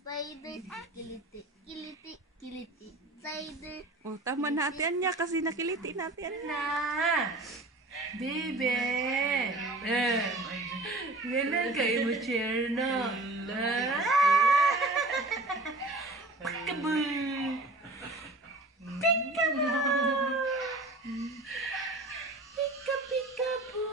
spider kiliti kiliti kiliti spider. Oh tama na atian kasi nakiliti na na baby eh ngayon kayo mo chair na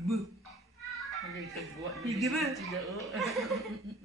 Boop. Pikirnya.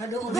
Aduh.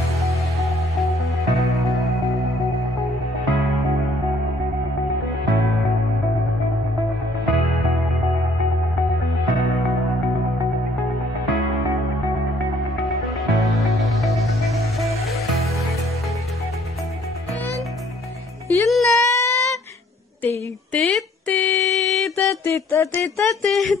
Jambu tita tit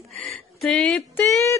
tit tita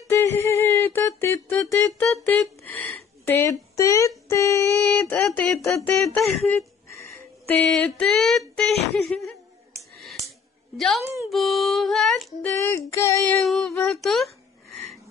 batu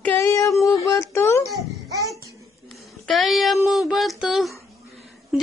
kayamu batu batu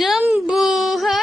jambu hat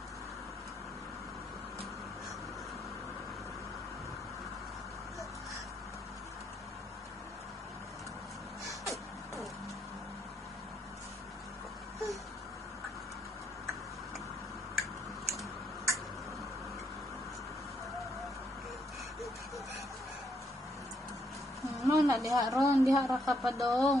na diha ron, diha ra ka pa dong.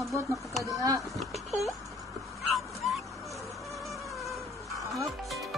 Abot na po ka diha. Oops.